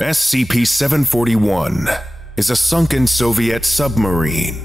SCP-741 is a sunken Soviet submarine.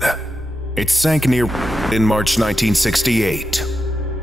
It sank near in March 1968.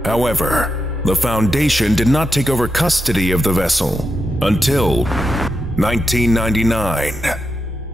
However, the Foundation did not take over custody of the vessel until 1999.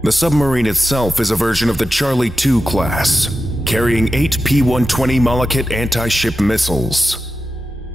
The submarine itself is a version of the Charlie II class, carrying eight P-120 Malachit anti-ship missiles.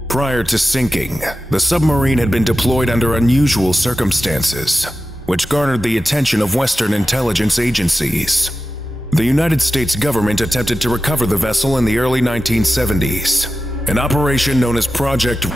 Prior to sinking, the submarine had been deployed under unusual circumstances, which garnered the attention of Western intelligence agencies. The United States government attempted to recover the vessel in the early 1970s, an operation known as Project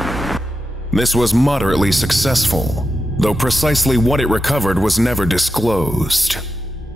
This was moderately successful, though precisely what it recovered was never disclosed.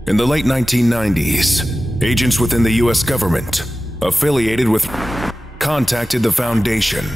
In the late 1990s, agents within the US government, affiliated with contacted the Foundation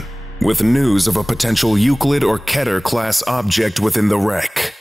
with news of a potential Euclid or Keter class object within the wreck.